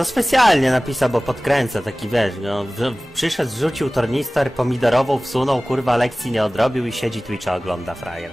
to specjalnie napisał, bo podkręca, taki wiesz, no, przyszedł, zrzucił tornister, pomidorową wsunął, kurwa, lekcji nie odrobił i siedzi Twitcha ogląda, frajer.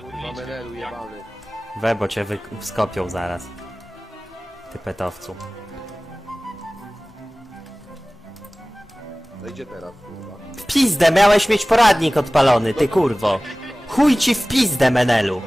Kurwa menelu jebany. We, bo cię wy... skopią zaraz. Ty petowcu. No idzie teraz, kurwa. W pizdę, miałeś mieć poradnik odpalony, ty kurwo. Chuj ci w pizdę, Menelu.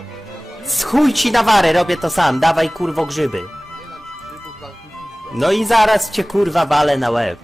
Chuj ci na wary, robię to sam, dawaj kurwo grzyby. No i zaraz cię kurwa walę na łeb.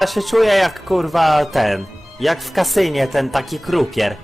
Ja się czuję jak kurwa ten, jak w kasynie ten taki krupier.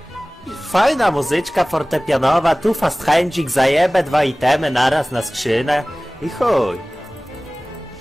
Fajna muzyczka fortepianowa, tu fast handzik, zajebę dwa itemy naraz na skrzynę i chuj.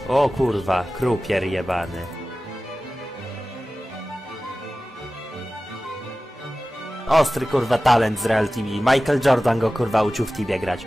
O kurwa, krupier jebany. Ostry kurwa talent z Real TV. Michael Jordan go kurwa uczył w Tibie grać.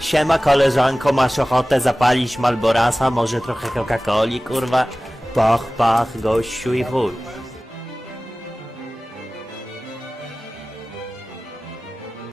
Siema koleżanko, masz ochotę zapalić Malborasa, może trochę Coca-Coli, kurwa? Pach, pach, gościu i chuj.